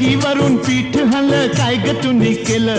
आलं काय ग तुम्ही केलं.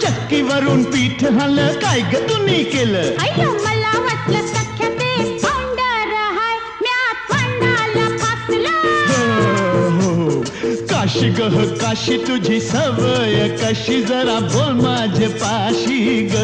चक्कीवरून पीठ आलं काय ग तुम्ही केलं? अय्यो मला वाटलं सख्या ते तोंडर हाय म्या तोंडाला फासलं. हो, हो. काशी ग काशी तुझी सवय कशी जरा बोल माझे पाशी ग.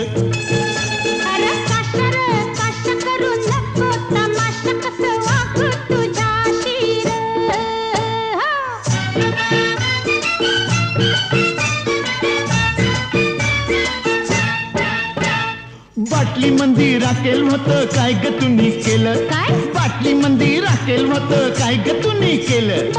बाटली मंदी राखेल मत काय ग तुम्ही केलं? काय? बाटली मंदी राखेल मत काय ग तुम्ही केलं?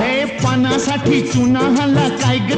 हे पानासाठी चुना हल्ला काय ग